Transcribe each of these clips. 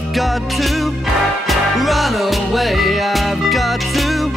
I've got to run away. I've got to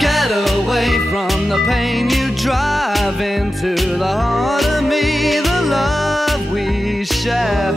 get away from the pain you drive into the heart of me. The love we share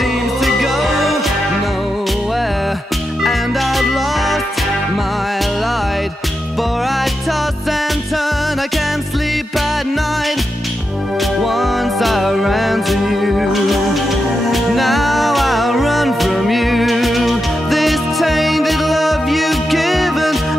seems to go nowhere, and I've lost my light. For I toss and turn, I can't sleep at night. Once I ran to you.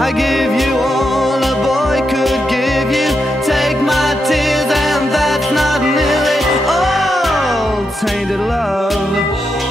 I give you all a boy could give you. Take my tears, and that's not nearly all tainted love.